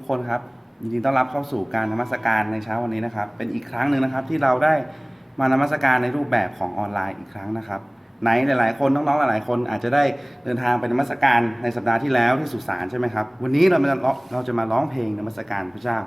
ทุกคนครับยินดีต้อนรับเข้าสู่การนมัสการในเช้าวันนี้นะครับ เป็นอีกครั้งหนึ่งนะครับที่เราได้มานมัสการในรูปแบบของออนไลน์อีกครั้งนะครับไหนหลายๆคนน้องๆหลายๆคนอาจจะได้เดินทางไปนมัสการในสัปดาห์ที่แล้วที่สุสานใช่ไหมครับวันนี้เรามาเราจะมาร้องเพลงนมัสการพระเจ้า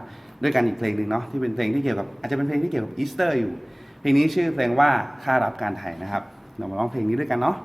ด้วยกันอีกเพลงหนึ่งเนาะที่เป็นเพลงที่เกี่ยวกับอาจจะเป็นเพลงที่เกี่ยวกับอีสเตอร์อยู่ เพลงนี้ชื่อเพลงว่าค่ารับการไถ่นะครับ เรามาร้องเพลงนี้ด้วยกันเนาะ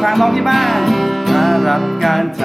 ครั้งร้องที่บ้านข้ารับการใจ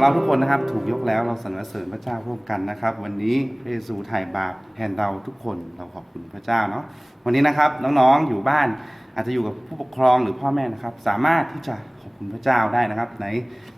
เราทุกคนนะครับ ถูกยกแล้วเราสรรเสริญพระเจ้าร่วมกันนะครับ วันนี้พระเยซูไถ่บาปแทนเราทุกคนเราขอบคุณพระเจ้าเนาะวันนี้นะครับน้องๆอยู่บ้านอาจจะอยู่กับผู้ปกครองหรือพ่อแม่นะครับ สามารถที่จะขอบคุณพระเจ้าได้นะครับ ใน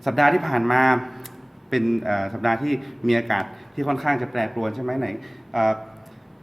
สัปดาห์ที่ผ่านมาเป็นสัปดาห์ที่มีอากาศที่ค่อนข้างจะแปรปรวนใช่ไหมไหน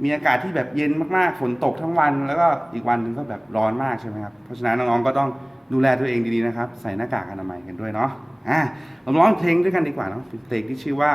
มีอากาศที่แบบเย็นมากๆฝนตกทั้งวัน แล้วก็อีกวันหนึ่งก็แบบร้อนมากใช่ไหมครับเพราะฉะนั้นน้องๆก็ต้องดูแลตัวเองดีๆนะครับ ใส่หน้ากากอนามัยกันด้วยเนาะ อะเราร้องเพลงด้วยกันดีกว่าเนาะเป็นเพลงที่ชื่อว่า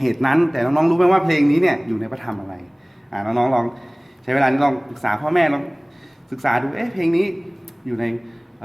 เหตุนั้น แต่น้องๆรู้ไหมว่าเพลงนี้เนี่ยอยู่ในพระธรรมอะไรอ่าน้องๆลองใช้เวลานี้ลองปรึกษาพ่อแม่ลองศึกษาดูเอ๊ะเพลงนี้อยู่ใน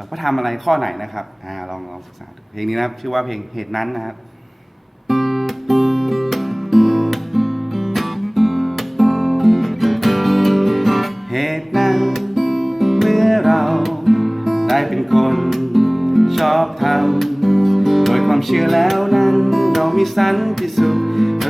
พระธรรมอะไรข้อไหนนะครับอ่าลองลองศึกษาดูเพลงนี้นะครับชื่อว่าเพลงเหตุนั้นนะครับเหตุนั้นเมื่อเราได้เป็นคนชอบธรรม ความเชื่อแล้วนั้น เรามีสันติสุข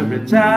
พระเจ้า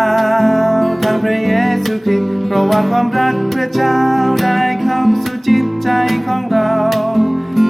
ทางพระเยซูคริสต์เพราะว่าความรักพระเจ้าได้เข้าสู่จิตใจของเรา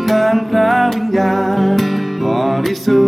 ทางพระวิญญาณบริสุ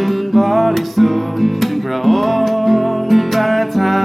ทธิ์บริสุทธิ์พระองค์ประทา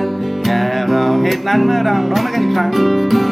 นแก่เราเหตุนั้นเมื่อเราร้องด้วยกันอีกครั้ง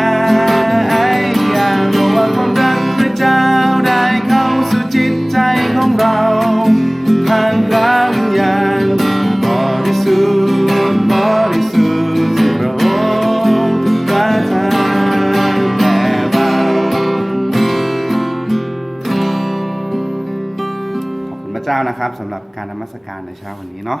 พระเจ้านะครับสำหรับการนมัสการในเช้าวันนี้เนาะ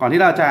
ก่อนที่เราจะ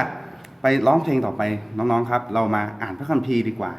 ไปร้องเพลงต่อไปน้องๆครับ เรามาอ่านพระคัมภีร์ดีกว่า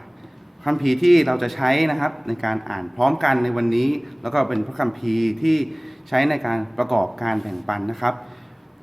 คัมภีร์ที่เราจะใช้นะครับในการอ่านพร้อมกันในวันนี้ แล้วก็เป็นพระคัมภีร์ที่ใช้ในการประกอบการแบ่งปันนะครับ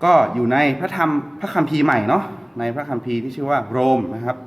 ก็อยู่ในพระธรรมพระคัมภีร์ใหม่เนาะในพระคัมภีร์ที่ชื่อว่าโรมนะครับ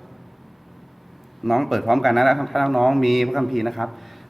น้องเปิดพร้อมกันนะถ้าน้องๆมีพระคัมภีร์นะครับ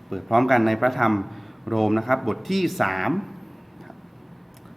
เปิดพร้อมกันในพระธรรมโรมนะครับ บทที่สาม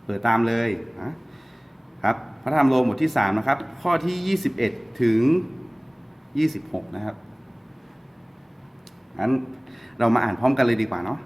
เปิดตามเลยนะครับพระธรรมโรมบทที่สามนะครับ ข้อที่ยี่สิบเอ็ดถึงยี่สิบหกนะครับงั้นเรามาอ่านพร้อมกันเลยดีกว่าเนาะ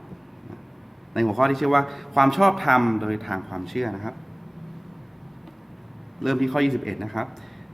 ในหัวข้อที่ชื่อว่าความชอบธรรมโดยทางความเชื่อนะครับ เริ่มที่ข้อ 21 นะครับ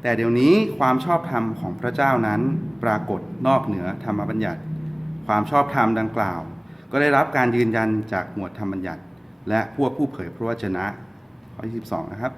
แต่เดี๋ยวนี้ความชอบธรรมของพระเจ้านั้นปรากฏนอกเหนือธรรมบัญญัติ ความชอบธรรมดังกล่าว ก็ได้รับการยืนยันจากหมวดธรรมบัญญัติ และพวกผู้เผยพระวจนะข้อ22นะครับ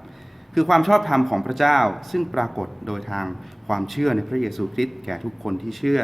คือความชอบธรรมของพระเจ้าซึ่งปรากฏโดยทางความเชื่อในพระเยซูคริสต์แก่ทุกคนที่เชื่อ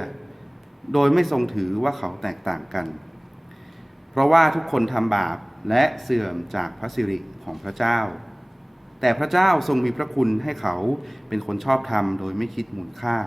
โดยไม่ทรงถือว่าเขาแตกต่างกัน เพราะว่าทุกคนทำบาปและเสื่อมจากพระสิริของพระเจ้า แต่พระเจ้าทรงมีพระคุณให้เขาเป็นคนชอบธรรมโดยไม่คิดมูลค่า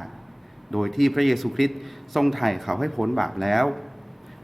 โดยที่พระเยซูคริสต์ทรงไถ่เขาให้พ้นบาปแล้ว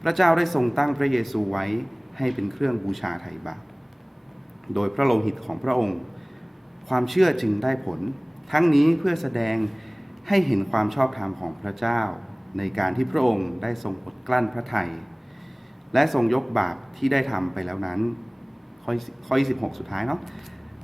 พระเจ้าได้ทรงตั้งพระเยซูไว้ ให้เป็นเครื่องบูชาไถ่บาปโดยพระโลหิตของพระองค์ ความเชื่อจึงได้ผล ทั้งนี้เพื่อแสดงให้เห็นความชอบธรรมของพระเจ้า ในการที่พระองค์ได้ทรงอดกลั้นพระทัยและทรงยกบาปที่ได้ทำไปแล้วนั้น ข้อข้อ26 สุดท้ายเนาะ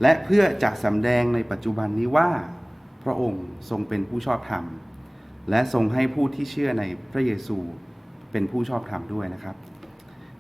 และเพื่อจะสำแดงในปัจจุบันนี้ว่า พระองค์ทรงเป็นผู้ชอบธรรม และทรงให้ผู้ที่เชื่อในพระเยซูเป็นผู้ชอบธรรมด้วยนะครับ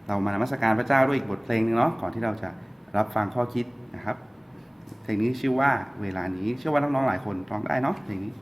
เรามานมัสการพระเจ้าด้วยอีกบทเพลงหนึงเนาะก่อนที่เราจะรับฟังข้อคิดนะครับเพลงนี้ชื่อว่าเวลานี้เชื่อว่าน้องๆหลายคนร้องได้เนาะเพลงนี้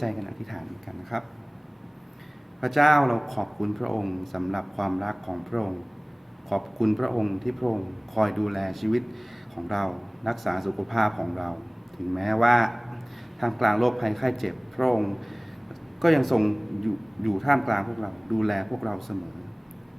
ใจกันอธิษฐานกันนะครับ พระเจ้าเราขอบคุณพระองค์สำหรับความรักของพระองค์ ขอบคุณพระองค์ที่พระองค์คอยดูแลชีวิตของเรา รักษาสุขภาพของเรา ถึงแม้ว่าท่ามกลางโรคภัยไข้เจ็บพระองค์ก็ยังทรงอยู่อยู่ท่ามกลางพวกเรา ดูแลพวกเราเสมอ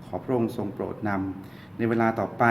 ขอพระองค์ทรงโปรดนำในเวลาต่อไป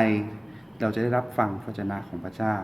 เราจะได้รับฟังพระเจนะของพระเจ้า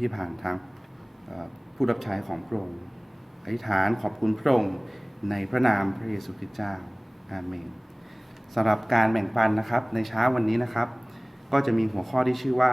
ที่ผ่านทางผู้รับใช้ของพระองค์ อธิษฐานขอบคุณพระองค์ในพระนามพระเยซูคริสต์เจ้า อาเมนสำหรับการแบ่งปันนะครับในเช้าวันนี้นะครับ ก็จะมีหัวข้อที่ชื่อว่า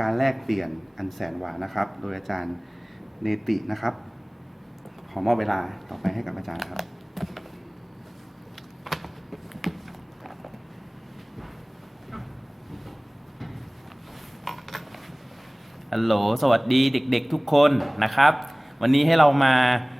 การแลกเปลี่ยนอันแสนหวานนะครับ โดยอาจารย์เนตินะครับ ขอมอบเวลาต่อไปให้กับอาจารย์ครับฮัลโหลสวัสดีเด็ก ๆ ทุกคนนะครับ วันนี้ให้เรามา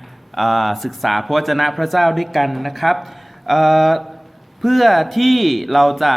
อ่า ศึกษาพระวจนะพระเจ้าด้วยกันนะครับเเพื่อที่เราจะ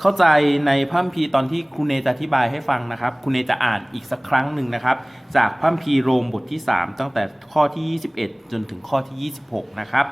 เข้าใจในพระคัมภีร์ตอนที่ครูเนจะอธิบายให้ฟังนะครับครูเนจะอ่านอีกสักครั้งหนึ่งนะครับ จากพระคัมภีร์โรมบทที่ 3 ตั้งแต่ข้อที่ 21 จนถึงข้อที่ 26 นะครับ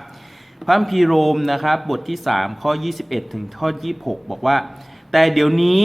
พระคัมภีร์โรมนะครับบทที่ 3 ข้อ 21 ถึงข้อ 26 บอกว่า แต่เดี๋ยวนี้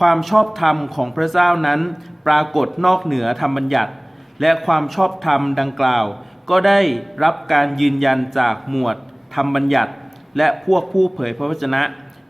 ความชอบธรรมของพระเจ้านั้น ปรากฏนอกเหนือธรรมบัญญัติ และความชอบธรรมดังกล่าว ก็ได้รับการยืนยันจากหมวดธรรมบัญญัติ และพวกผู้เผยพระวจนะ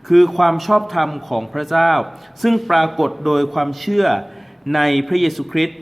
คือความชอบธรรมของพระเจ้า ซึ่งปรากฏโดยความเชื่อในพระเยซูคริสต์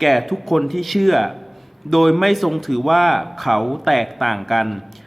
แก่ทุกคนที่เชื่อ โดยไม่ทรงถือว่าเขาแตกต่างกัน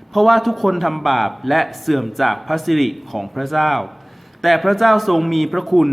เพราะว่าทุกคนทำบาปและเสื่อมจากพระสิริของพระเจ้า แต่พระเจ้าทรงมีพระคุณ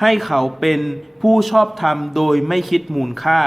ให้เขาเป็นผู้ชอบธรรมโดยไม่คิดมูลค่า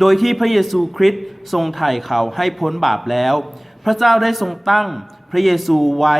โดยที่พระเยซูคริสต์ทรงไถ่เขาให้พ้นบาปแล้ว พระเจ้าได้ทรงตั้งพระเยซูไว้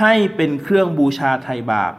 ให้เป็นเครื่องบูชาไถ่บาป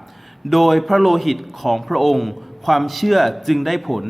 โดยพระโลหิตของพระองค์ ความเชื่อจึงได้ผล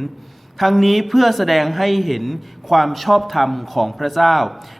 ทั้งนี้เพื่อแสดงให้เห็นความชอบธรรมของพระเจ้า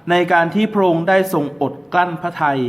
ในการที่พระองค์ได้ทรงอดกลั้นพระทัย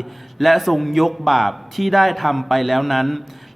และทรงยกบาปที่ได้ทำไปแล้วนั้น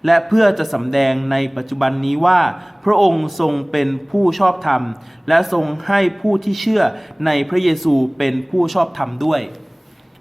และเพื่อจะสำแดงในปัจจุบันนี้ว่า พระองค์ทรงเป็นผู้ชอบธรรม และทรงให้ผู้ที่เชื่อในพระเยซูเป็นผู้ชอบธรรมด้วย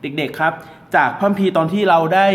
เด็กๆครับ จากพระคัมภีร์ตอนที่เราได้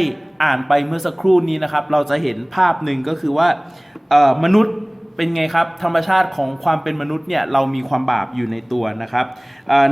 อ่านไปเมื่อสักครู่นี้นะครับ เราจะเห็นภาพหนึ่งก็คือว่ามนุษย์เป็นไงครับ ธรรมชาติของความเป็นมนุษย์เนี่ยเรามีความบาปอยู่ในตัวนะครับ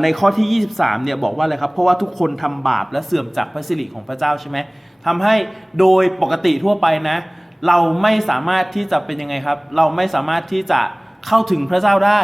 ในข้อที่ 23เนี่ยบอกว่าอะไรครับ เพราะว่าทุกคนทำบาปและเสื่อมจากพระสิริของพระเจ้าใช่ไหมทำให้โดยปกติทั่วไปนะ เราไม่สามารถที่จะเป็นยังไงครับ เราไม่สามารถที่จะเข้าถึงพระเจ้าได้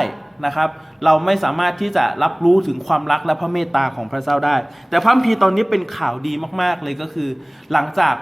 นะครับ เราไม่สามารถที่จะรับรู้ถึงความรักและพระเมตตาของพระเจ้าได้ แต่พระพีตอนนี้เป็นข่าวดีมาก ๆ เลยก็คือ หลังจาก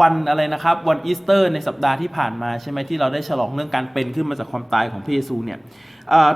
วันอะไรนะครับวันอีสเตอร์ ในสัปดาห์ที่ผ่านมาใช่ไหมที่เราได้ฉลองเรื่องการเป็นขึ้นมาจากความตายของพระเยซูเนี่ย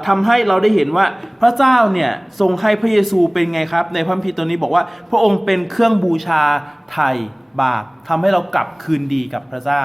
ทำให้เราได้เห็นว่าพระเจ้าเนี่ยทรงให้พระเยซูเป็นไงครับ ในพระคัมภีร์ตัวนี้บอกว่า พระองค์เป็นเครื่องบูชาไถ่บาปทำให้เรากลับคืนดีกับพระเจ้า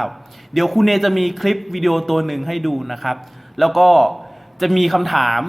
เดี๋ยวคุณเนจะมีคลิปวิดีโอตัวหนึ่งให้ดูนะครับ แล้วก็จะมีคำถาม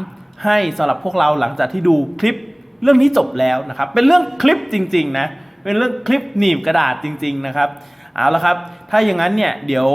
ให้สำหรับพวกเราหลังจากที่ดูคลิปเรื่องนี้จบแล้วนะครับ เป็นเรื่องคลิปจริงๆนะเป็นเรื่องคลิปหนีบกระดาษจริง ๆนะครับเอาละครับ ถ้าอย่างนั้นเนี่ยเดี๋ยว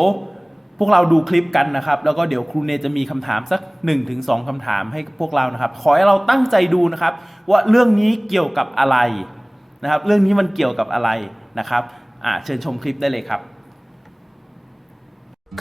พวกเราดูคลิปกันนะครับ แล้วก็เดี๋ยวครูเนจะมีคำถามสัก1นถึงสคำถามให้พวกเรานะครับ ขอให้เราตั้งใจดูนะครับ ว่าเรื่องนี้เกี่ยวกับอะไรนะครับ เรื่องนี้มันเกี่ยวกับอะไรนะครับอ่าเชิญชมคลิปได้เลยครับ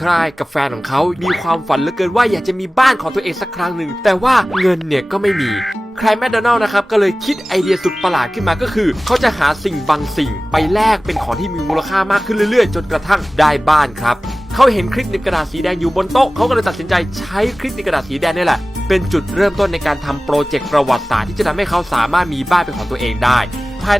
คลายกับแฟนของเขา มีความฝันเหลือเกินว่าอยากจะมีบ้านของตัวเองสักครั้งหนึ่ง แต่ว่าเงินเนี่ยก็ไม่มีใครแมคโดนัลล์นะครับ ก็เลยคิดไอเดียสุดประหลาดขึ้นมาก็คือ เขาจะหาสิ่งบางสิ่ง ไปแลกเป็นของที่มีมูลค่ามากขึ้นเรื่อยๆ จนกระทั่งได้บ้านครับ เขาเห็นคลิปในกระดาษสีแดงอยู่บนโต๊ะเขาก็เลยตัดสินใจใช้คลิปในกระดาษสีแดงนี่แหละเป็นจุดเริ่มต้นในการทำโปรเจกต์ประวัติศาสตร์ที่จะทำให้เขาสามารถมีบ้านเป็นของตัวเองได้ ภาย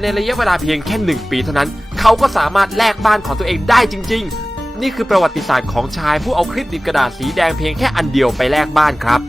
ในระยะเวลาเพียงแค่หนึ่งปีเท่านั้น เขาก็สามารถแลกบ้านของตัวเองได้จริงๆ นี่คือประวัติศาสตร์ของชายผู้เอาคลิปติดกระดาษสีแดงเพียงแค่อันเดียวไปแลกบ้านครับ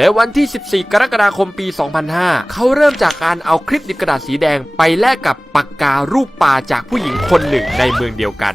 ในวันที่ 14 กรกฎาคม ปี 2005 เขาเริ่มจากการเอาคลิปติดกระดาษสีแดงไปแลกกับปากการูปปลาจากผู้หญิงคนหนึ่งในเมืองเดียวกัน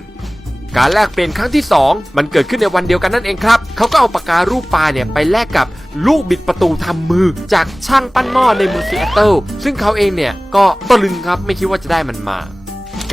การแลกเปลี่ยนครั้งที่ 2 มันเกิดขึ้นในวันเดียวกันนั่นเองครับเขาก็เอาปากการูปปลาเนี่ยไปแลกกับลูกบิดประตูทำมือ จากช่างปั้นหม้อในเมืองซีแอตเทิลซึ่งเขาเองเนี่ยก็ตะลึงครับไม่คิดว่าจะได้มันมา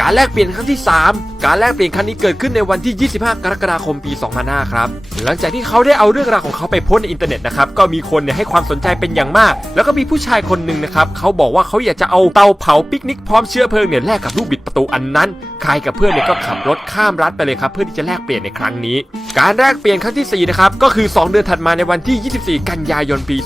การแลกเปลี่ยนครั้งที่ 3 การแลกเปลี่ยนครั้งนี้เกิดขึ้นในวันที่ 25 กรกฎาคมปี 2005 ครับ หลังจากที่เขาได้เอาเรื่องราวของเขาไปโพสในอินเทอร์เน็ตนะครับ ก็มีคนเนี่ยให้ความสนใจเป็นอย่างมาก แล้วก็มีผู้ชายคนหนึ่งนะครับ เขาบอกว่าเขาอยากจะเอาเตาเผาปิกนิกพร้อมเชื้อเพลิงเนี่ยแลกกับลูกบิดประตูอันนั้น ใครกับเพื่อนเนี่ยก็ขับรถข้ามรัฐไปเลยครับเพื่อที่จะแลกเปลี่ยนในครั้งนี้ การแลกเปลี่ยนครั้งที่4นะครับก็คือ 2 เดือนถัดมาในวันที่ 24 กันยายนปี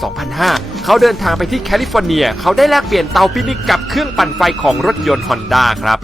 2005 เขาเดินทางไปที่แคลิฟอร์เนีย เขาได้แลกเปลี่ยนเตาปิกนิกกับเครื่องปั่นไฟของรถยนต์ฮอนด้าครับ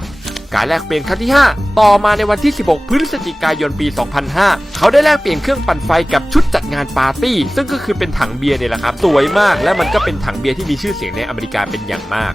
การแลกเปลี่ยนครั้งที่ 5 ต่อมาในวันที่ 16 พฤศจิกายนปี 2005 เขาได้แลกเปลี่ยนเครื่องปั่นไฟกับชุดจัดงานปาร์ตี้ ซึ่งก็คือเป็นถังเบียร์เนี่ยแหละครับ สวยมาก และมันก็เป็นถังเบียร์ที่มีชื่อเสียงในอเมริกาเป็นอย่างมาก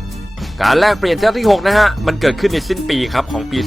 การแลกเปลี่ยนเจ้าที่6นะฮะ มันเกิดขึ้นในสิ้นปีครับของปี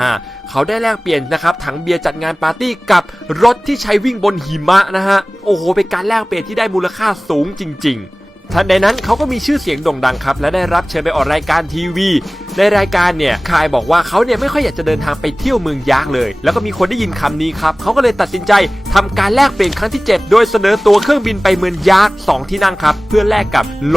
2005 เขาได้แลกเปลี่ยนนะครับถังเบียร์จัดงานปาร์ตี้กับรถที่ใช้วิ่งบนหิมะนะฮะ โอ้โห เป็นการแลกเปลี่ยนที่ได้มูลค่าสูงจริง ๆ ทันใดนั้นเขาก็มีชื่อเสียงโด่งดังครับ และได้รับเชิญไปออกรายการทีวี ในรายการเนี่ยคายบอกว่าเขาเนี่ยไม่ค่อยอยากจะเดินทางไปเที่ยวเมืองยักษ์เลย แล้วก็มีคนได้ยินคำนี้ครับเขาก็เลยตัดสินใจทำการแลกเปลี่ยนครั้งที่ 7 โดยเสนอตัวเครื่องบินไปเมืองยักษ์สองที่นั่งครับ เพื่อแลกกับร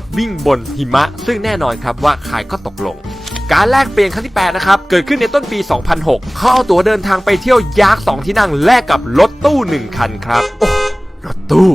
ถวิ่งบนหิมะ ซึ่งแน่นอนครับว่าคายก็ตกลงการแลกเปลี่ยนครั้งที่8นะครับ เกิดขึ้นในต้นปี 2006 เขาเอาตั๋วเดินทางไปเที่ยวยักษ์สองที่นั่งแลกกับรถตู้ 1 คันครับ โอ้ รถตู้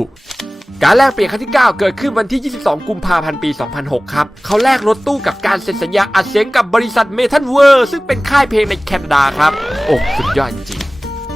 การแลกเปลี่ยนครั้งที่ 9 เกิดขึ้นวันที่ 22 กุมภาพันธ์ปี 2006 ครับ เขาแลกรถตู้กับการเซ็นสัญญาอัดเสียงกับบริษัทเมทัลเวอร์ซึ่งเป็นค่ายเพลงในแคนาดาครับ โอ้สุดยอดจริง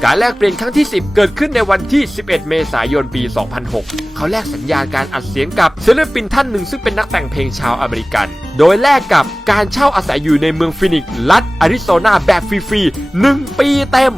การแลกเปลี่ยนครั้งที่ 10 เกิดขึ้นในวันที่ 11 เมษายน ปี 2006 เขาแลกสัญญาการอัดเสียงกับศิลปินท่านหนึ่งซึ่งเป็นนักแต่งเพลงชาวอเมริกัน โดยแลกกับการเช่าอาศัยอยู่ในเมืองฟินิกซ์รัฐอาริโซนาแบบฟรีๆ1ปีเต็ม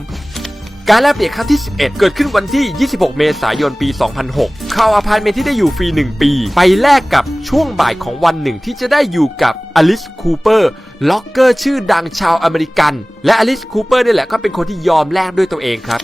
การแลกเปลี่ยนครั้งที่ 11 เกิดขึ้นวันที่ 26 เมษายน ปี 2006 เข้าอพาร์ตเมนต์ที่ได้อยู่ฟรี 1 ปี ไปแลกกับช่วงบ่ายของวันหนึ่งที่จะได้อยู่กับอลิสคูเปอร์ล็อกเกอร์ชื่อดังชาวอเมริกัน และอลิสคูเปอร์นี่แหละก็เป็นคนที่ยอมแลกด้วยตัวเองครับ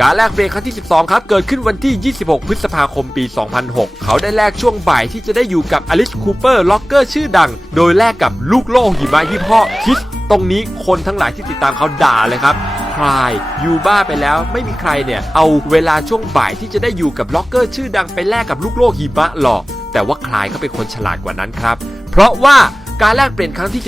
การแลกเปลี่ยนครั้งที่ 12 ครับ เกิดขึ้นวันที่ 26 พฤษภาคม ปี 2006 เขาได้แลกช่วงบ่ายที่จะได้อยู่กับอลิสคูเปอร์ล็อกเกอร์ชื่อดัง โดยแลกกับลูกโลกหิมะยี่ห้อคิส ตรงนี้คนทั้งหลายที่ติดตามเขาด่าเลยครับคลายยูบ้าไปแล้วไม่มีใครเนี่ย เอาเวลาช่วงบ่ายที่จะได้อยู่กับล็อกเกอร์ชื่อดังไปแลกกับลูกโลกหิมะหรอก แต่ว่าคลายเขาเป็นคนฉลาดกว่านั้นครับ เพราะว่าการแลกเปลี่ยนครั้งที่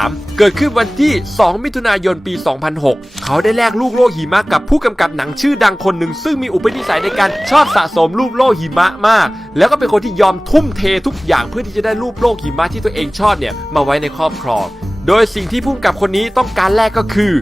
13 เกิดขึ้นวันที่ 2 มิถุนายนปี 2006 เขาได้แลกลูกโลกหิมะกับผู้กำกับหนังชื่อดังคนหนึ่ง ซึ่งมีอุปนิสัยในการชอบสะสมรูปโลกหิมะมาก แล้วก็เป็นคนที่ยอมทุ่มเททุกอย่างเพื่อที่จะได้รูปโลกหิมะที่ตัวเองชอบเนี่ยมาไว้ในครอบครอง โดยสิ่งที่ผู้กำกับคนนี้ต้องการแลกก็คือ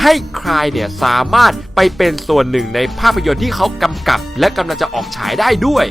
ให้ใครเนี่ยสามารถไปเป็นส่วนหนึ่งในภาพยนตร์ที่เขากำกับ และกำลังจะออกฉายได้ด้วย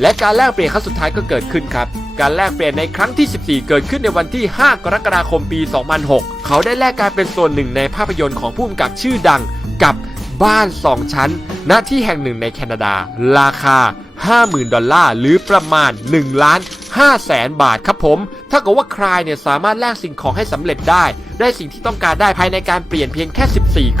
และการแลกเปลี่ยนครั้งสุดท้ายก็เกิดขึ้นครับ การแลกเปลี่ยนในครั้งที่ 14 เกิดขึ้นในวันที่ 5 กรกฎาคมปี 2006 เขาได้แลกการเป็นส่วนหนึ่งในภาพยนตร์ของผู้กำกับชื่อดังกับบ้าน 2 ชั้น ณ ที่แห่งหนึ่งในแคนาดา ราคา 50,000 ดอลลาร์ หรือประมาณ 1 ล้าน 5แสนบาทครับผมถ้าเกิดว่าใครเนี่ยสามารถแลกสิ่งของให้สำเร็จได้ ได้สิ่งที่ต้องการได้ภายในการเปลี่ยนเพียงแค่ 14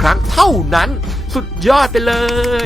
ครั้งเท่านั้น สุดยอดไปเล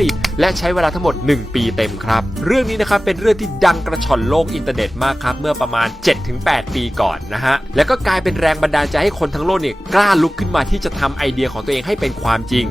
ย และใช้เวลาทั้งหมด 1 ปีเต็มครับ เรื่องนี้นะครับเป็นเรื่องที่ดังกระชอนโลกอินเทอร์เน็ตมากครับ เมื่อประมาณ 7-8 ปีก่อนนะฮะ แล้วก็กลายเป็นแรงบันดาลใจให้คนทั้งโลกเนี่ยกล้าลุกขึ้นมาที่จะทำไอเดียของตัวเองให้เป็นความจริง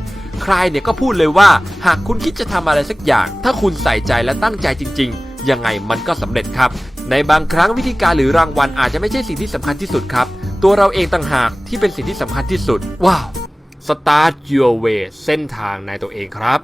ใครเนี่ยก็พูดเลยว่า หากคุณคิดจะทำอะไรสักอย่าง ถ้าคุณใส่ใจและตั้งใจจริง ๆ ยังไงมันก็สำเร็จครับ ในบางครั้งวิธีการหรือรางวัลอาจจะไม่ใช่สิ่งที่สำคัญที่สุดครับ ตัวเราเองต่างหากที่เป็นสิ่งที่สำคัญที่สุด ว้าว start your way เส้นทางในตัวเองครับ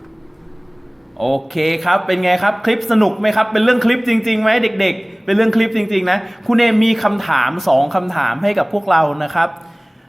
โอเคครับ เป็นไงครับคลิปสนุกไหมครับ เป็นเรื่องคลิปจริงๆไหมเด็ก ๆ เป็นเรื่องคลิปจริง ๆ นะ คุณเอมมีคำถามสองคำถามให้กับพวกเรานะครับ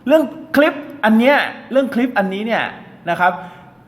เรื่องคลิปอันเนี้ยเรื่องคลิปอันนี้เนี่ยนะครับ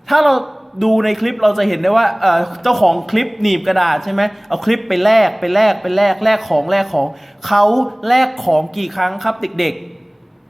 ถ้าเรา ดูในคลิปเราจะเห็นได้ว่าเออเจ้าของคลิปหนีบกระดาษใช่ไหมเอาคลิปไปแลกไปแลกไปแลกแลกของแลกของเขาแลกของกี่ครั้งครับเด็ก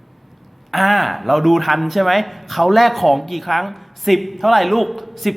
ๆอ่าเราดูทันใช่ไหมเขาแลกของกี่ครั้ง 10 เท่าไหร่ลูก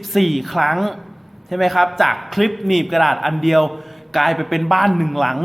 14 ครั้งใช่ไหมครับ จากคลิปหนีบกระดาษอันเดียว กลายไปเป็นบ้านหนึ่งหลัง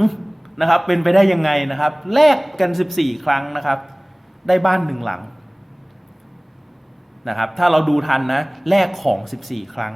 นะครับ เป็นไปได้ยังไงนะครับแลกกัน 14 ครั้งนะครับ ได้บ้านหนึ่งหลัง นะครับ ถ้าเราดูทันนะแลกของ 14 ครั้ง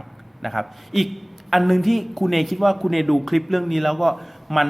นะครับ อีกอันหนึงที่คุณเอคิดว่าคุณเอดูคลิปเรื่องนี้แล้วก็มัน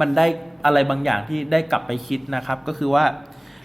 มันได้อะไรบางอย่างที่ได้กลับไปคิดนะครับ ก็คือว่า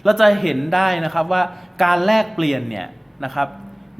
เราจะเห็นได้นะครับว่าการแลกเปลี่ยนเนี่ยนะครับ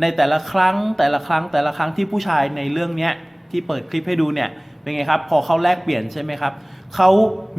ในแต่ละครั้งแต่ละครั้งแต่ละครั้งที่ผู้ชายในเรื่องเนี้ยที่เปิดคลิปให้ดูเนี่ยเป็นไงครับ พอเขาแลกเปลี่ยนใช่ไหมครับเขา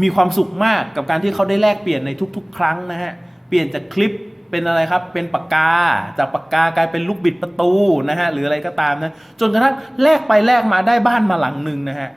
มีความสุขมากกับการที่เขาได้แลกเปลี่ยนในทุก ๆ ครั้งนะฮะเปลี่ยนจากคลิป เป็นอะไรครับ เป็นปากกา จากปากกากลายเป็นลูกบิดประตูนะฮะหรืออะไรก็ตามนะจนกระทั่งแลกไปแลกมาได้บ้านมาหลังหนึ่งนะฮะ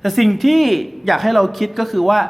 แต่สิ่งที่อยากให้เราคิดก็คือว่า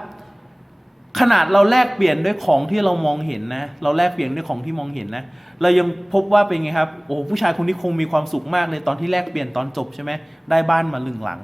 ขนาดเราแลกเปลี่ยนด้วยของที่เรามองเห็นนะ เราแลกเปลี่ยนด้วยของที่มองเห็นนะเรายังพบว่าเป็นไงครับโอ้โหผู้ชายคนนี้คงมีความสุขมากเลยตอนที่แลกเปลี่ยนตอนจบใช่ไหมได้บ้านมาหนึ่งหลัง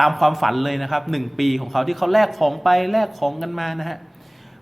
ตามความฝันเลยนะครับหนึ่งปีของเขาที่เขาแลกของไปแลกของกันมานะฮะ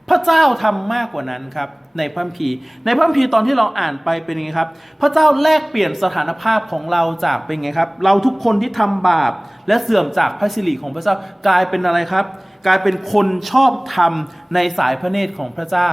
พระเจ้าทำมากกว่านั้นครับในพระคัมภีร์ในพระคัมภีร์ตอนที่เราอ่านไปเป็นไงครับ พระเจ้าแลกเปลี่ยนสถานภาพของเราจากเป็นไงครับ เราทุกคนที่ทำบาป และเสื่อมจากพระสิริของพระเจ้ากลายเป็นอะไรครับ กลายเป็นคนชอบธรรมในสายพระเนตรของพระเจ้า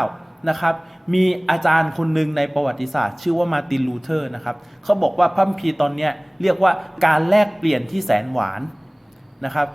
นะครับ มีอาจารย์คนหนึ่งในประวัติศาสตร์ ชื่อว่ามาตินลูเทอร์นะครับเขาบอกว่าพระคัมภีร์ตอนนี้เรียกว่าการแลกเปลี่ยนที่แสนหวานนะครับ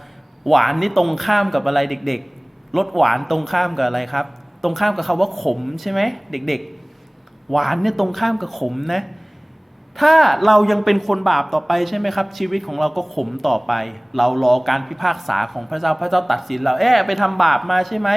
หวานนี่ตรงข้ามกับอะไรเด็กๆ รสหวานตรงข้ามกับอะไรครับ ตรงข้ามกับคาว่าขมใช่ไหมเด็กๆ หวานเนี่ยตรงข้ามกับขมนะ ถ้าเรายังเป็นคนบาปต่อไปใช่ไหมครับ ชีวิตของเราก็ขมต่อไป เรารอการพิพากษาของพระเจ้าพระเจ้าตัดสินเราเอ๊ะไปทำบาปมาใช่ไหม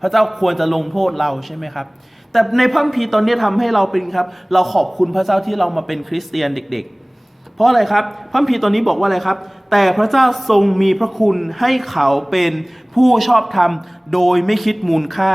พระเจ้าควรจะลงโทษเราใช่ไหมครับ แต่ในพระคัมภีร์ตอนนี้ทำให้เราเป็นครับ เราขอบคุณพระเจ้าที่เรามาเป็นคริสเตียนเด็ก ๆ เพราะอะไรครับพระคัมภีร์ตัวนี้บอกว่าอะไรครับ แต่พระเจ้าทรงมีพระคุณให้เขาเป็นผู้ชอบธรรมโดยไม่คิดมูลค่า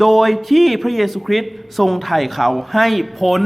โดยที่พระเยซูคริสต์ทรงไถ่เขาให้พ้น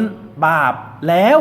บาปแล้ว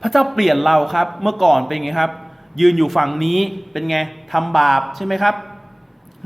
พระเจ้าเปลี่ยนเราครับเมื่อก่อนเป็นไงครับ ยืนอยู่ฝั่งนี้เป็นไงทำบาปใช่ไหมครับ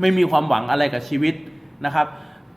ไม่มีความหวังอะไรกับชีวิตนะครับ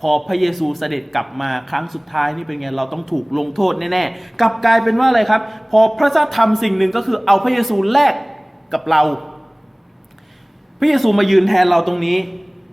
อพระเยซูเสด็จกลับมาครั้งสุดท้ายนี่เป็นไงเราต้องถูกลงโทษแน่ๆกลับกลายเป็นว่าอะไรครับ พอพระเจ้าทำสิ่งหนึ่งก็คือเอาพระเยซูแลกกับเรา พระเยซูมายืนแทนเราตรงนี้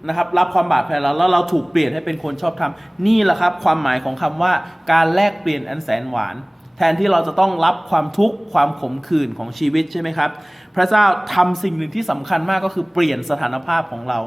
นะครับรับความบาปแทนเราแล้วเราถูกเปลี่ยนให้เป็นคนชอบธรรมนี่แหละครับ ความหมายของคำว่าการแลกเปลี่ยนอันแสนหวาน แทนที่เราจะต้องรับความทุกข์ความขมขื่นของชีวิตใช่ไหมครับ พระเจ้าทำสิ่งหนึ่งที่สำคัญมากก็คือเปลี่ยนสถานภาพของเรา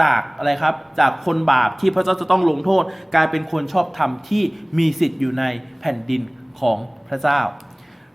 จากอะไรครับ จากคนบาปที่พระเจ้าจะต้องลงโทษ กลายเป็นคนชอบธรรมที่มีสิทธิ์อยู่ในแผ่นดินของพระเจ้า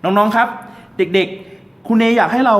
น้องๆครับ เด็กๆ คุณเนอยากให้เรา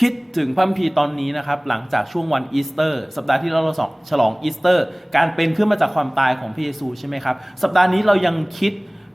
คิดถึงพระคัมภีร์ตอนนี้นะครับ หลังจากช่วงวันอีสเตอร์ สัปดาห์ที่เราเราฉลองอีสเตอร์ การเป็นขึ้นมาจากความตายของพระเยซูใช่ไหมครับ สัปดาห์นี้เรายังคิด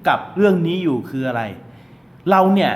กับเรื่องนี้อยู่คืออะไร เราเนี่ย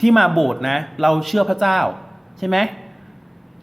ที่มาโบสถ์นะ เราเชื่อพระเจ้าใช่ไหม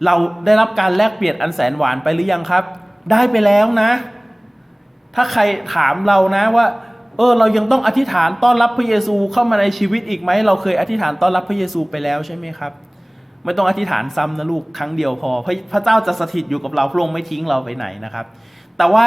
เราได้รับการแลกเปลี่ยนอันแสนหวานไปหรือยังครับ ได้ไปแล้วนะ ถ้าใครถามเรานะว่าเออเรายังต้องอธิษฐานต้อนรับพระเยซูเข้ามาในชีวิตอีกไหมเราเคยอธิษฐานต้อนรับพระเยซูไปแล้วใช่ไหมครับ ไม่ต้องอธิษฐานซ้ำนะลูกครั้งเดียวพอพระพระเจ้าจะสถิตอยู่กับเราพระองค์ไม่ทิ้งเราไปไหนนะครับ แต่ว่า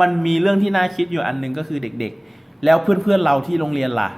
มันมีเรื่องที่น่าคิดอยู่อันหนึ่งก็คือเด็กๆ แล้วเพื่อนๆเราที่โรงเรียนล่ะ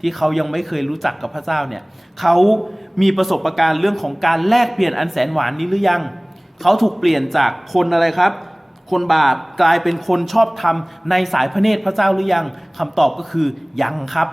ที่เขายังไม่เคยรู้จักกับพระเจ้าเนี่ยเขามีประสบการณ์เรื่องของการแลกเปลี่ยนอันแสนหวานนี้หรือยัง เขาถูกเปลี่ยนจากคนอะไรครับ คนบาปกลายเป็นคนชอบธรรมในสายพระเนตรพระเจ้าหรือยังคำตอบก็คือยังครับ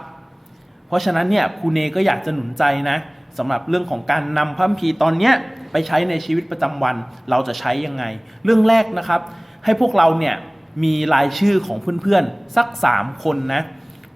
เพราะฉะนั้นเนี่ยครูเนก็อยากจะหนุนใจนะสำหรับเรื่องของการนำพระคัมภีร์ตอนเนี้ยไปใช้ในชีวิตประจำวันเราจะใช้ยังไง เรื่องแรกนะครับ ให้พวกเราเนี่ยมีรายชื่อของเพื่อนๆสัก 3 คนนะ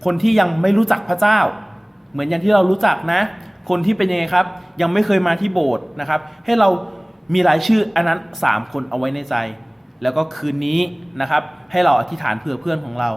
คนที่ยังไม่รู้จักพระเจ้า เหมือนอย่างที่เรารู้จักนะ คนที่เป็นยังไงครับ ยังไม่เคยมาที่โบสถ์นะครับ ให้เรามีรายชื่ออันนั้น 3 คนเอาไว้ในใจ แล้วก็คืนนี้นะครับ ให้เราอธิษฐานเผื่อเพื่อนของเรา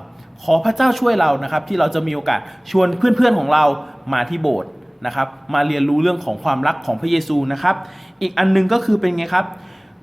ขอพระเจ้าช่วยเรานะครับ ที่เราจะมีโอกาสชวนเพื่อนๆของเรามาที่โบสถ์นะครับ มาเรียนรู้เรื่องของความรักของพระเยซูนะครับ อีกอันหนึงก็คือเป็นไงครับ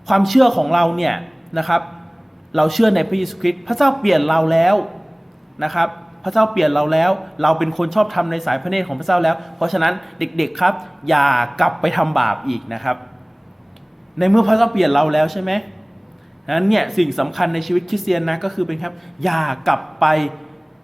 ความเชื่อของเราเนี่ยนะครับ เราเชื่อในพระเยซูคริสต์พระเจ้าเปลี่ยนเราแล้วนะครับ ระเจ้าเปลี่ยนเราแล้ว เราเป็นคนชอบทำในสายพระเนตรของพระเจ้าแล้ว เพราะฉะนั้นเด็กๆครับ อย่ากลับไปทำบาปอีกนะครับ ในเมื่อพระเจ้าเปลี่ยนเราแล้วใช่ไหมนั้นเนี่ยสิ่งสำคัญในชีวิตคริสเตียนนะก็คือเป็นครับ อย่ากลับไป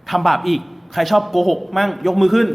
ทำบาปอีก ใครชอบโกหกมั่งยกมือขึ้น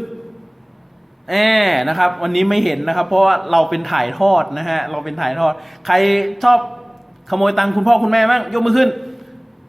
แอนะครับ วันนี้ไม่เห็นนะครับ เพราะว่าเราเป็นถ่ายทอดนะฮะเราเป็นถ่ายทอด ใครชอบขโมยตังค์คุณพ่อคุณแม่มั่งยกมือขึ้น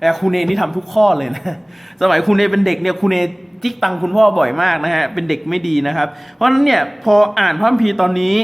แต่ครูเนนี่ทำทุกข้อเลยนะสมัยครูเนเป็นเด็กเนี่ยครูเนจิกตังคุณพ่อบ่อยมากนะฮะเป็นเด็กไม่ดีนะครับ เพราะฉะนั้นเนี่ยพออ่านพระคัมภีร์ตอนนี้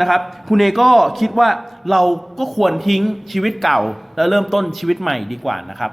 นะครับครูเนก็คิดว่าเราก็ควรทิ้งชีวิตเก่า แล้วเริ่มต้นชีวิตใหม่ดีกว่านะครับ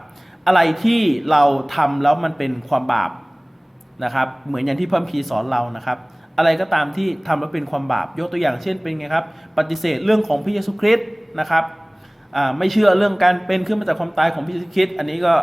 อะไรที่เราทำแล้วมันเป็นความบาปนะครับ เหมือนอย่างที่พระคัมภีร์สอนเรานะครับ อะไรก็ตามที่ทำแล้วเป็นความบาปยกตัวอย่างเช่นเป็นไงครับ ปฏิเสธเรื่องของพระเยซูคริสต์นะครับ ไม่เชื่อเรื่องการเป็นขึ้นมาจากความตายของพระเยซูคริสต์อันนี้ก็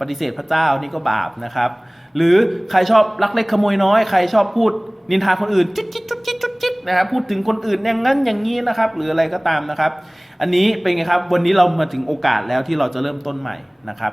ปฏิเสธพระเจ้านี่ก็บาปนะครับ หรือใครชอบลักเล็กขโมยน้อย ใครชอบพูดนินทาคนอื่น จุดจิตจุดจิตจุดจิตนะครับพูดถึงคนอื่นอย่างนั้นอย่างนี้นะครับ หรืออะไรก็ตามนะครับ อันนี้เป็นไงครับ วันนี้เรามาถึงโอกาสแล้วที่เราจะเริ่มต้นใหม่นะครับ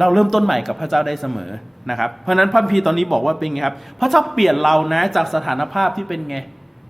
เราเริ่มต้นใหม่กับพระเจ้าได้เสมอนะครับ เพราะฉะนั้นพระคัมภีตอนนี้บอกว่าเป็นไงครับ พระเจ้าเปลี่ยนเรานะจากสถานภาพที่เป็นไง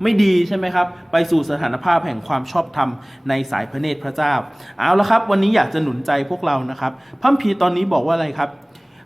ไม่ดีใช่ไหมครับ ไปสู่สถานภาพแห่งความชอบธรรมในสายพระเนตรพระเจ้า เอาละครับ วันนี้อยากจะหนุนใจพวกเรานะครับพัมภีตอนนี้บอกว่าอะไรครับ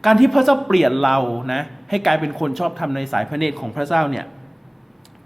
การที่พระเจ้าเปลี่ยนเรานะให้กลายเป็นคนชอบธรรมในสายพระเนตรของพระเจ้าเนี่ย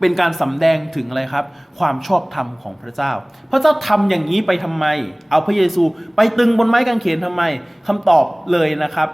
เป็นการสำแดงถึงอะไรครับ ความชอบธรรมของพระเจ้า พระเจ้าทำอย่างนี้ไปทำไม เอาพระเยซูไปตึงบนไม้กางเขนทำไมคำตอบเลยนะครับ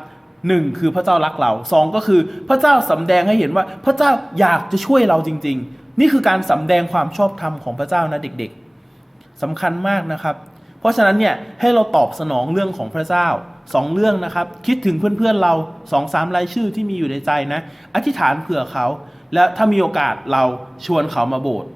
หนึ่งคือพระเจ้ารักเราสองก็คือพระเจ้าสำแดงให้เห็นว่าพระเจ้าอยากจะช่วยเราจริง ๆ นี่คือการสำแดงความชอบธรรมของพระเจ้านะเด็กๆสำคัญมากนะครับ เพราะฉะนั้นเนี่ยให้เราตอบสนองเรื่องของพระเจ้าสองเรื่องนะครับ คิดถึงเพื่อนๆเราสองสามรายชื่อที่มีอยู่ในใจนะ อธิษฐานเผื่อเขา แล้วถ้ามีโอกาสเราชวนเขามาโบสถ์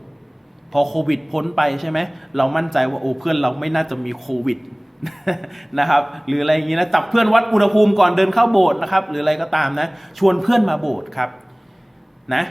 พอโควิดพ้นไปใช่ไหมเรามั่นใจว่าโอ้เพื่อนเราไม่น่าจะมีโควิดนะครับ หรืออะไรอย่างนี้นะจับเพื่อนวัดอุณหภูมิก่อนเดินเข้าโบสถ์นะครับ หรืออะไรก็ตามนะ ชวนเพื่อนมาโบสถ์ครับนะ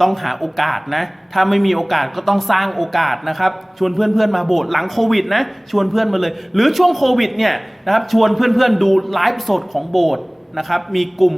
ต้องหาโอกาสนะ ถ้าไม่มีโอกาสก็ต้องสร้างโอกาสนะครับ ชวนเพื่อนๆมาโบสถ์หลังโควิดนะ ชวนเพื่อนมาเลย หรือช่วงโควิดเนี่ยนะครับ ชวนเพื่อนๆดูไลฟ์สดของโบสถ์นะครับ มีกลุ่ม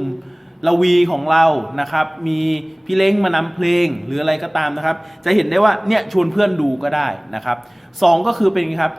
ละวีของเรานะครับ มีพี่เล้งมานำเพลงหรืออะไรก็ตามนะครับ จะเห็นได้ว่าเนี่ยชวนเพื่อนดูก็ได้นะครับสองก็คือเป็นครับ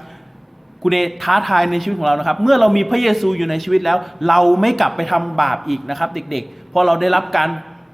คุณเอท้าทายในชีวิตของเรานะครับ เมื่อเรามีพระเยซูอยู่ในชีวิตแล้ว เราไม่กลับไปทำบาปอีกนะครับ เด็กๆ เพราะเราได้รับการ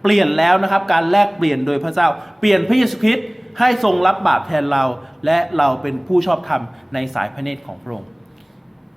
เปลี่ยนแล้วนะครับ การแลกเปลี่ยนโดยพระเจ้า เปลี่ยนพระเยซูคริสต์ให้ทรงรับบาปแทนเรา และเราเป็นผู้ชอบธรรมในสายพระเนตรของพระองค์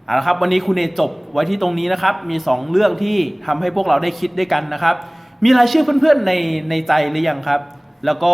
เอาละครับวันนี้คุณเอจบไว้ที่ตรงนี้นะครับ มี 2 เรื่องที่ทำให้พวกเราได้คิดด้วยกันนะครับ มีรายชื่อเพื่อนๆในในใจหรือยังครับ แล้วก็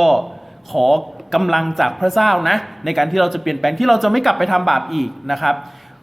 ขอกำลังจากพระเจ้านะ ในการที่เราจะเปลี่ยนแปลงที่เราจะไม่กลับไปทำบาปอีกนะครับ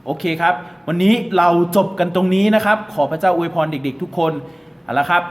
โอเคครับ วันนี้เราจบกันตรงนี้นะครับ ขอพระเจ้าอวยพรเด็กๆทุกคนเอาละครับ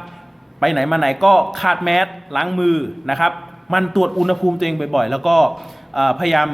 ไปไหนมาไหนก็คาดแมสล้างมือนะครับมันตรวจอุณหภูมิตัวเองบ่อยๆ แล้วก็พยายาม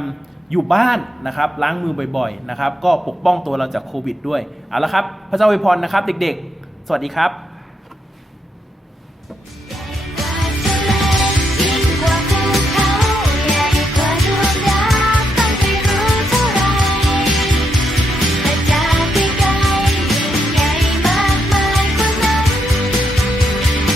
อยู่บ้านนะครับล้างมือบ่อยๆนะครับก็ปกป้องตัวเราจากโควิดด้วยเอาละครับ พระเจ้าอวยพรนะครับ เด็กๆ สวัสดีครับ